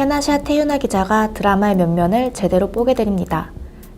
테나샤 태윤아 기자가 드라마의 면면을 제대로 뽀게 드립니다.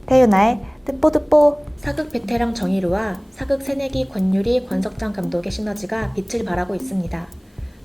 태윤아의 뜻뽀뜻뽀 사극 베테랑 정희루와 사극 새내기 권유리 권석장 감독의 시너지가 빛을 발하고 있습니다.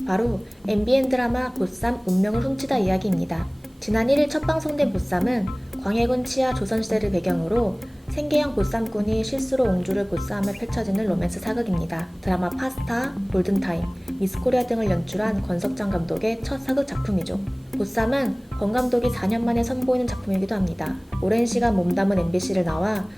바로 MBN 드라마 보쌈 운명을 훔치다 이야기입니다. 지난 1일 첫 방송된 보쌈은 광해군 치하 조선시대를 배경으로 생계형 보쌈꾼이 실수로 옹주를 보쌈에 펼쳐지는 로맨스 사극입니다. 드라마 파스타, 골든타임, 미스코리아 등을 연출한 권석장 감독의 첫 사극 작품이죠. 보쌈은 권 감독이 4년 만에 선보이는 작품이기도 합니다. 오랜 시간 몸담은 MBC를 나와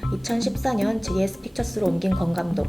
2014년 GS 픽처스로 옮긴 권 감독.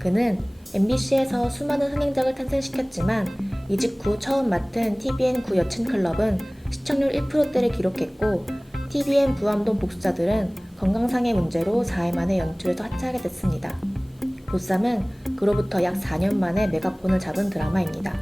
그는 MBC에서 수많은 흥행작을 탄생시켰지만 이직 후 처음 맡은 TVN 구 여친 클럽은 시청률 1%대를 기록했고 TVN 부암동 복수자들은 건강상의 문제로 4회 만에 연출에서 하차하게 됐습니다. 보쌈은 그로부터 약 4년 만에 메가폰을 잡은 드라마입니다.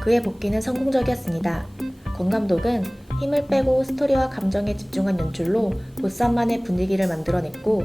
그의 복귀는 성공적이었습니다. 권 감독은 힘을 빼고 스토리와 감정에 집중한 연출로 보쌈만의 분위기를 만들어냈고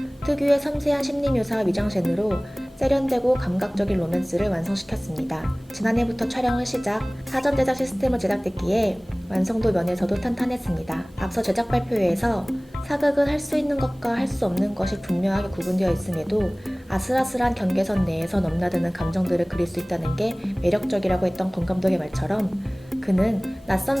특유의 섬세한 심리 묘사 위장센으로 세련되고 감각적인 로맨스를 완성시켰습니다. 지난해부터 촬영을 시작, 사전 제작 시스템을 제작됐기에 완성도 면에서도 탄탄했습니다. 앞서 제작 발표회에서 사극은 할 수 있는 것과 할 수 없는 것이 분명하게 구분되어 있음에도 아슬아슬한 경계선 내에서 넘나드는 감정들을 그릴 수 있다는 게 매력적이라고 했던 권 감독의 말처럼 그는 낯선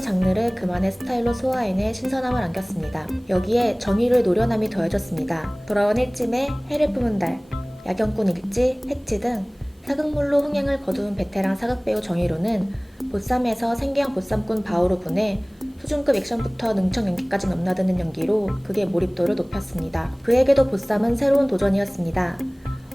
장르를 그만의 스타일로 소화해내 신선함을 안겼습니다. 여기에 정의를 노련함이 더해졌습니다. 돌아온 일찜의 해를 품은 달, 야경꾼 일지, 해치 등 사극물로 흥행을 거둔 베테랑 사극 배우 정희로는 보쌈에서 생계형 보쌈꾼 바오로 분해 수준급 액션부터 능청 연기까지 넘나드는 연기로 극의 몰입도를 높였습니다. 그에게도 보쌈은 새로운 도전이었습니다.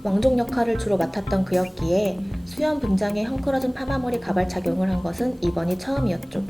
왕족 역할을 주로 맡았던 그였기에 수염 분장에 헝클어진 파마머리 가발 착용을 한 것은 이번이 처음이었죠.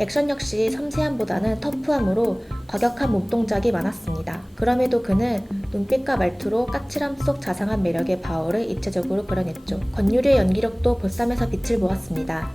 액션 역시 섬세함보다는 터프함으로 과격한 몸동작이 많았습니다. 그럼에도 그는 눈빛과 말투로 까칠함 속 자상한 매력의 바오를 입체적으로 그려냈죠. 권유리의 연기력도 보쌈에서 빛을 보았습니다.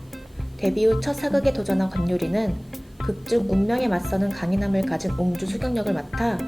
데뷔 후 첫 사극에 도전한 권유리는 극중 운명에 맞서는 강인함을 가진 옹주 수경역을 맡아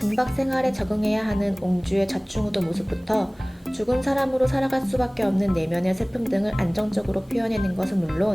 군박 생활에 적응해야 하는 옹주의 자충우도 모습부터 죽은 사람으로 살아갈 수밖에 없는 내면의 슬픔 등을 안정적으로 표현해낸 것은 물론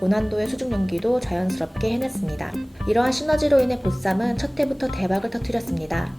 고난도의 수중 연기도 자연스럽게 해냈습니다. 이러한 시너지로 인해 보쌈은 첫 해부터 대박을 터뜨렸습니다.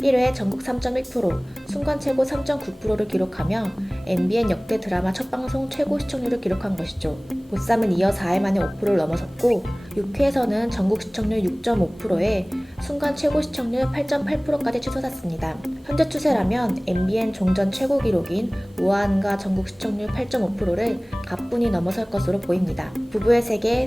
1회 전국 3.1%, 순간 최고 3.9%를 기록하며 MBN 역대 드라마 첫 방송 최고 시청률을 기록한 것이죠. 보쌈은 이어 4회 만에 5%를 넘어섰고 6회에서는 전국 시청률 6.5%에 순간 최고 시청률 8.8%까지 치솟았습니다. 현재 추세라면 MBN 종전 최고 기록인 우아한과 전국 시청률 8.5%를 가뿐히 넘어설 것으로 보입니다. 부부의 세계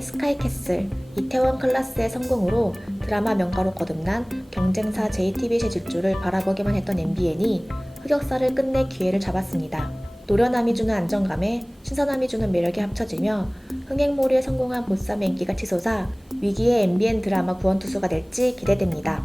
스카이캐슬, 이태원 클라스의 성공으로 드라마 명가로 거듭난 경쟁사 JTBC의 질주를 바라보기만 했던 MBN이 흑역사를 끝내 기회를 잡았습니다. 노련함이 주는 안정감에 신선함이 주는 매력이 합쳐지며 흥행몰이에 성공한 보쌈의 인기가 치솟아 위기의 MBN 드라마 구원투수가 될지 기대됩니다.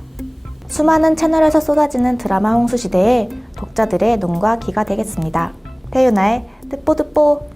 수많은 채널에서 쏟아지는 드라마 홍수 시대에 독자들의 눈과 귀가 되겠습니다. 태윤아의 뜻뽀뜻뽀